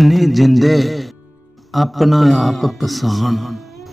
ਨੀ ਜਿੰਦੇ ਆਪਣਾ ਆਪ ਪਛਾਣ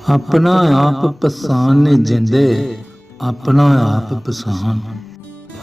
ਆਪਣਾ ਆਪ ਪਛਾਣ ਨੇ ਜਿੰਦੇ ਆਪਣਾ ਆਪ ਪਛਾਣ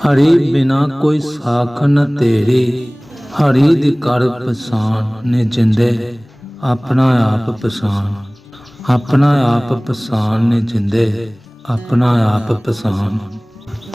ਹਰੀ ਬਿਨਾ ਕੋਈ ਸਾਖ ਨ ਤੇਰੀ ਹਰੀ ਦੀ ਕਰ ਪਛਾਣ ਨੇ ਜਿੰਦੇ ਆਪਣਾ ਆਪ ਪਛਾਣ ਆਪਣਾ ਆਪ ਪਛਾਣ ਨੇ ਜਿੰਦੇ ਆਪਣਾ ਆਪ ਪਛਾਣ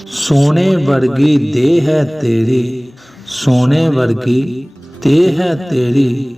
ਸੋਨੇ ਵਰਗੀ ਦੇਹ ਹੈ ਤੇਰੀ ਸੋਨੇ ਵਰਗੀ ਦੇਹ ਹੈ ਤੇਰੀ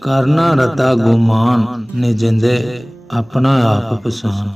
ਕਰਨਾ ਰਤਾ ਗੁਮਾਨ ਨੇ ਜਿੰਦੇ ਆਪਣਾ ਆਪ ਪਛਾਣ।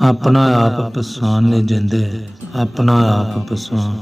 ਆਪਣਾ ਆਪ ਪਛਾਣ ਨੇ ਜਿੰਦੇ ਆਪਣਾ ਆਪ ਪਛਾਣ।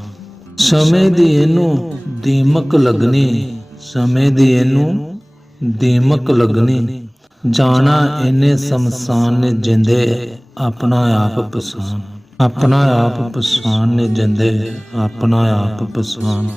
ਸਮੇਂ ਦੀ ਇਹਨੂੰ ਦੀਮਕ ਲੱਗਣੀ, ਸਮੇਂ ਦੀ ਇਹਨੂੰ ਦੀਮਕ ਲੱਗਣੀ। ਜਾਣਾ ਇਹਨੇ ਸਮਸਾਨ ਨੇ ਜਿੰਦੇ ਆਪਣਾ ਆਪ ਪਛਾਣ। ਆਪਣਾ ਆਪ ਪਛਾਣ ਨੇ ਜਿੰਦੇ ਆਪਣਾ ਆਪ ਪਛਾਣ।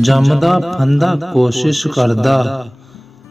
ਜੰਮਦਾ, ਫੰਦਾ, ਕੋਸ਼ਿਸ਼ ਕਰਦਾ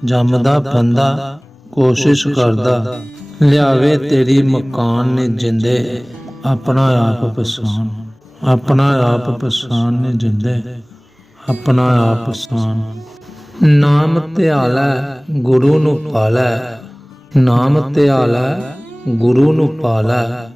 ਜੰਮਦਾ ਫੰਦਾ ਕੋਸ਼ਿਸ਼ ਕਰਦਾ ਲਿਆਵੇ ਤੇਰੀ ਮਕਾਨ ਨੇ ਜਿੰਦੇ ਆਪਣਾ ਆਪ ਪਛਾਣ। ਆਪਣਾ ਆਪ ਪਛਾਣ ਨੇ ਜਿੰਦੇ ਆਪਣਾ ਆਪ ਪਛਾਣ। ਨਾਮ ਧਿਆਲੈ ਗੁਰੂ ਨੂੰ ਪਾਲੈ। ਨਾਮ ਧਿਆਲੈ ਗੁਰੂ ਨੂੰ ਪਾਲੈ।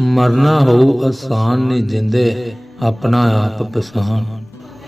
ਮਰਨਾ ਹੋਊ ਆਸਾਨ ਨਹੀਂ ਜਿੰਦੇ ਆਪਣਾ ਆਪ ਪਛਾਣ।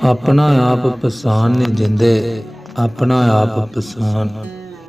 ਆਪਣਾ ਆਪ ਪਛਾਣ ਨਹੀਂ ਜਿੰਦੇ। ਆਪਣਾ ਆਪ ਪਛਾਣ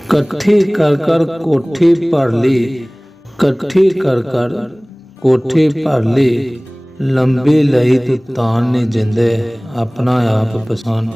ਇਕੱਠੀ ਕਰ ਕਰ ਕੋਠੀ ਭਰ ਲਈ। ਇਕੱਠੀ ਕਰ ਕਰ ਕੋਠੀ ਭਰ ਲਈ। ਲੰਬੀ ਲਈ ਤੂੰ ਤਾਨ ਨਹੀਂ ਜਿੰਦੇ। ਆਪਣਾ ਆਪ ਪਛਾਣ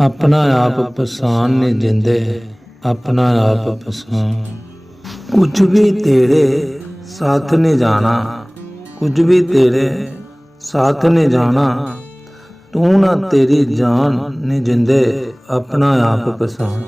ਆਪਣਾ ਆਪ ਪਛਾਣ ਨੇ ਜਿੰਦੇ। ਆਪਣਾ ਆਪ ਪਛਾਣ ਕੁਝ ਵੀ ਤੇਰੇ ਸਾਥ ਨੇ ਜਾਣਾ। ਕੁਝ ਵੀ ਤੇਰੇ ਸਾਥ ਨੇ ਜਾਣਾ। ਤੂੰ ਨਾ ਤੇਰੀ ਜਾਨ ਨੇ ਜਿੰਦੇ, ਆਪਣਾ ਆਪ ਪਛਾਣ।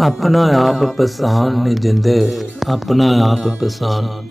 ਆਪਣਾ ਆਪ ਪਛਾਣ ਨੇ ਜਿੰਦੇ, ਆਪਣਾ ਆਪ ਪਛਾਣ।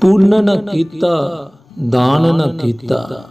ਪੁੰਨ ਨਾ ਕੀਤਾ, ਦਾਨ ਨਾ ਕੀਤਾ।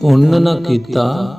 ਪੁੰਨ ਨਾ ਕੀਤਾ,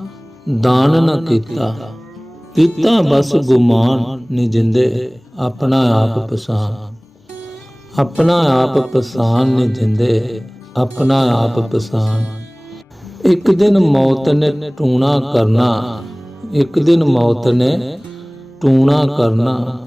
ਦਾਨ ਨਾ ਕੀਤਾ। ਕੀਤਾ ਬਸ ਗੁਮਾਨ ਨੇ ਜਿੰਦੇ, ਆਪਣਾ ਆਪ ਪਛਾਣ। ਆਪਣਾ ਆਪ ਪਛਾਣ ਨੇ ਜਿੰਦੇ, ਆਪਣਾ ਆਪ ਪਛਾਣ। ਇੱਕ ਦਿਨ ਮੌਤ ਨੇ ਟੂਣਾ ਕਰਨਾ। ਇੱਕ ਦਿਨ ਮੌਤ ਨੇ ਟੂਣਾ ਕਰਨਾ।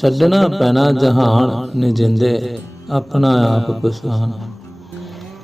ਛੱਡਣਾ ਪੈਣਾ ਜਹਾਨ ਨੇ ਜਿੰਦੇ, ਆਪਣਾ ਆਪ ਪਛਾਣ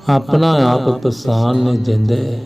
ਆਪਣਾ ਆਪ ਪਛਾਣ ਨੇ ਜਿੰਦੇ,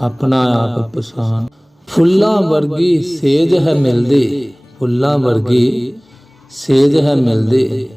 ਆਪਣਾ ਆਪ ਪਛਾਣ ਫੁੱਲਾਂ ਵਰਗੀ ਸੇਜ ਹੈ ਮਿਲਦੀ, ਫੁੱਲਾਂ ਵਰਗੀ ਸੇਜ ਹੈ ਮਿਲਦੀ।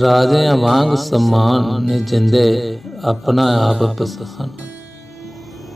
ਰਾਜਿਆਂ ਵਾਂਗ ਸਮਾਨ ਨੇ ਜਿੰਦੇ, ਆਪਣਾ ਆਪ ਪਛਾਣ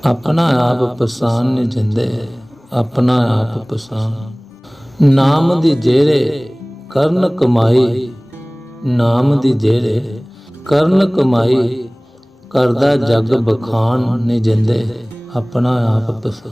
ਆਪਣਾ ਆਪ ਪਛਾਨ ਨੇ ਜਿੰਦੇ, ਆਪਣਾ ਆਪ ਪਛਾਣ ਨਾਮ ਦੀ ਜੇਰੇ ਕਰਨ ਕਮਾਈ, ਨਾਮ ਦੀ ਜਿਹੜੇ ਕਰਨ ਕਮਾਈ, ਕਰਦਾ ਜਗ ਬਖਾਨ ਨੇ ਜਿੰਦੇ, ਆਪਣਾ ਆਪ ਪਛਾਣ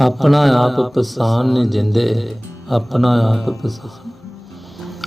ਆਪਣਾ ਆਪ ਪਛਾਣ ਨੇ ਜਿੰਦੇ, ਆਪਣਾ ਆਪ ਪਛਾਣ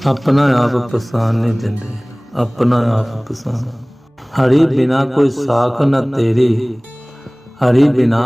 ਆਪਣਾ ਆਪ ਪਛਾਣ ਨੇ ਜਿੰਦੇ, ਆਪਣਾ ਆਪ ਪਛਾਣ ਹਰੀ ਬਿਨਾ ਕੋਈ ਸਾਖ ਨਾ ਤੇਰੀ ਹਰੀ ਬਿਨਾ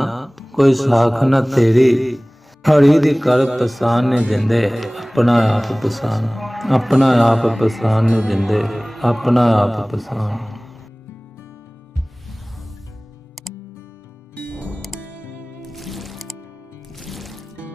ਕੋਈ ਸਾਖ ਨਾ ਤੇਰੀ। ਹਰੀ ਦੀ ਕਰ ਪਛਾਣ ਨੇ ਜਿੰਦੇ ਆਪਣਾ ਆਪ ਪਛਾਣ। ਆਪਣਾ ਆਪ ਪਛਾਣ ਨੇ ਜਿੰਦੇ ਆਪਣਾ ਆਪ ਪਛਾਣ।